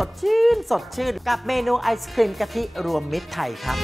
สดชื่น สดชื่น กับเมนูไอศครีมกะทิรวมมิตรไทยครับ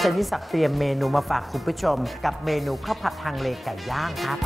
เจนนิสักเตรียมเมนูมาฝากคุณผู้ชม กับเมนูข้าวผัดทางเลไก่ย่างครับ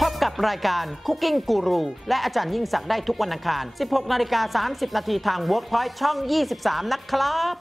พบกับรายการ Cooking Guru และอาจารย์ยิ่งศักดิ์ได้ทุกวันอังคาร 16 นาฬิกา 30 นาทีทาง Workpoint ช่อง 23 นะครับ